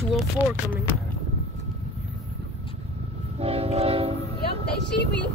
204 coming. Yep, they see me.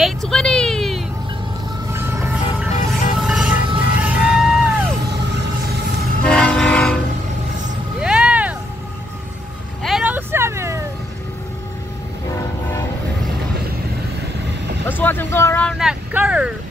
Eight twenty. Yeah. Eight oh seven. Let's watch him go around that curve.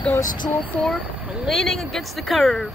Here goes 204, leaning against the curve.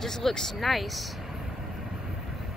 Just looks nice.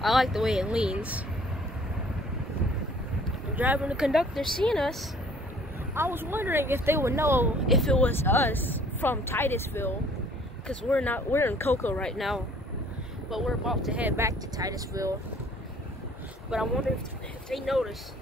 I like the way it leans. The driver and the conductor seeing us. I was wondering if they would know if it was us from Titusville. Cause we're not we're in Cocoa right now. But we're about to head back to Titusville. But I wonder if, if they noticed.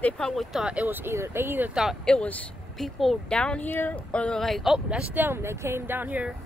They probably thought it was either they either thought it was people down here or they're like, oh that's them. They came down here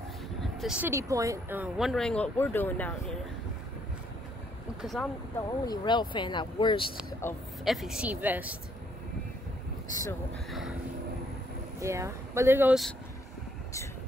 to City Point uh, wondering what we're doing down here because I'm the only rail fan that wears a FEC vest. So, yeah. But there goes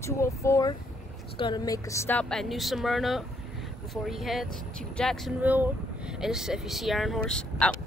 204. He's gonna make a stop at New Smyrna before he heads to Jacksonville. And this is FEC Iron Horse out.